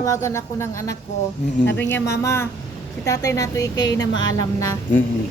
Tawagan ako ng anak ko. Mm-mm. Sabi niya, Mama, si tatay na to ikay na maalam na. Mm-mm.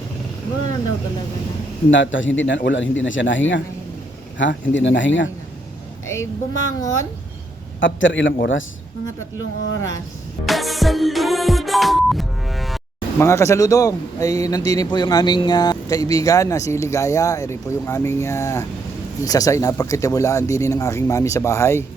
Daw talaga na. Na, tapos hindi na, wala, hindi na siya nahinga. Ha? Hindi na nahinga. Ay, bumangon, After ilang oras? mga tatlong oras. Mga kasaludo, ay nandini po yung aming ah, kaibigan na si Ligaya. Eri po yung aming ah, isa sa inapagkatiwalaan din ng aking mami sa bahay.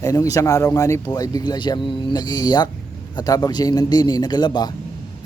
Eh nung isang araw nga ni po ay bigla siyang nag-iiyak. At habang siya nandini, nagalaba,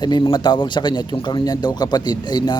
ay may mga tawag sa kanya at yung kanya daw kapatid ay na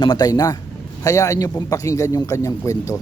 namatay na. Hayaan niyo pong pakinggan yung kanyang kwento.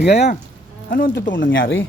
Ligaya, ano ang totoong nangyari?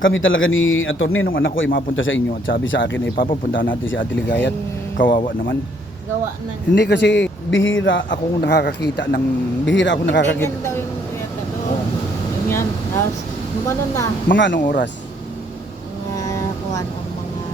Kami talaga ni attorney nung anak ko ay mapunta sa inyo at sabi sa akin ay papapunta natin si Ate Ligaya at kawawa naman. Gawa na. Hindi kasi bihira akong nakakakita ng bihira ako nakakakita. Ganyan daw yung kuya ka doon. Ganyan. Tapos, gumano na. Mga anong oras? Mga, kuhan ang mga...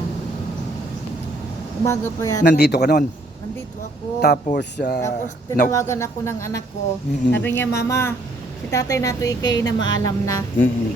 Umaga pa yata. Nandito ka noon. Nandito ako. Tapos ah, Tapos na- tinawagan ako ng anak ko. Mm-mm. Sabi niya, Mama, si tatay na to ikay na maalam na. Mm-mm.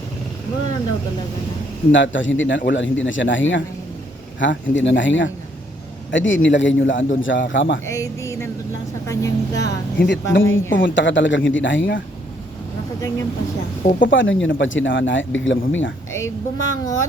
Gano'n daw talaga na. na tapos hindi na wala hindi na siya nahinga. Ha? Hindi na nahinga. Ay di nilagay niyo lang doon sa kama. Eh di, nandun lang sa kanyang gaan. Hindi nung niya. pumunta ka talagang hindi nahinga. Nakaganyan pa siya. O paano niyo napansin na, na biglang huminga? Eh, bumangon,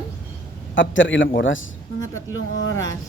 After ilang oras? mga tatlong oras.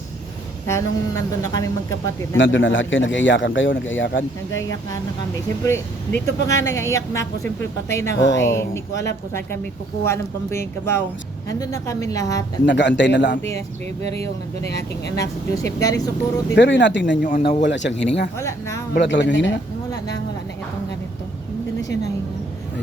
Sa nung nandun na kami magkapatid. Nandun na lahat kayo, nag-iyakan kayo, nag-iyakan. Nag-iyak nga na kami. Siyempre, dito pa nga nag-iyak na ako. Siyempre, patay na nga. Oo. Ay, hindi ko alam kung saan kami kukuha ng pambingin kabaw. Nandun na kami lahat. At Nag-aantay na lang. Si si Bebery yung nandun na yung aking anak, si Joseph. Galing Sukuro din. Pero yung natingnan niyo na wala siyang hininga. Wala na. Wala talagang hininga? Wala na itong ganito. Hindi na siya nahinga.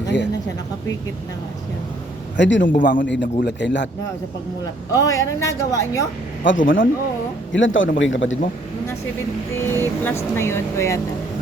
Ay, Ganyan na siya, nakapikit na nga siya. Ay di nung bumangon ay nagulat kayong lahat. No, sa pagmulat. Oy, anong nagawa nyo? Ah, gumanon? Oo. Ilan taon na maging kapatid mo? Mga 70 plus na yun, kuya.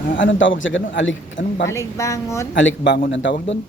Ah, anong tawag sa ganun? Alik, anong bang? Balik bangon. Alikbangon ang tawag doon.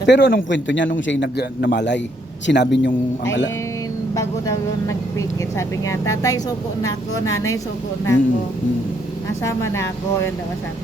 Pero anong kwento niya nung siya nag namalay? Sinabi niyong ang ala. Ay, bago daw yun nagpikit, sabi niya, tatay, suko na ako, nanay, suko na Mm, ako. mm. Nasama na ako, yun daw sabi.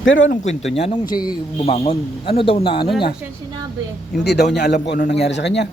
Pero anong kwento niya nung si bumangon? Ano daw na ano Wala niya? na siyang sinabi. Hindi daw niya alam kung ano nangyari sa kanya.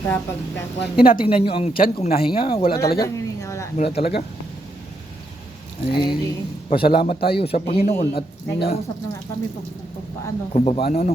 Basta pagkakuan. Tinatingnan niyo ang tiyan kung nahinga, wala, talaga. nang hininga, Wala. Wala talaga. Ay, Ay, pasalamat tayo sa Panginoon at na, Nag-uusap na nga kami pag, pag, pag paano. kung paano ano.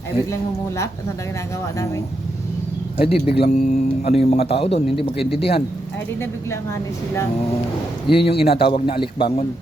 Ay, biglang mumulat. Ano na ginagawa namin? Ay di biglang ano yung mga tao doon, hindi magkaintindihan. Ay, di na biglang hani sila. Oh, yun yung inatawag na alikbangon.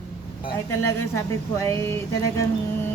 Ay talagang sabi ko ay talagang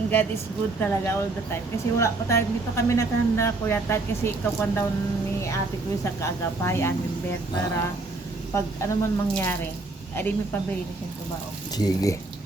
God is good talaga all the time. Kasi wala pa tayo dito kami nakahanda kuya Tad kasi ikaw kan daw ni ate ko sa kaagapay amin bet para pag ano man mangyari ay di may pambili na siyang tubao. Sige.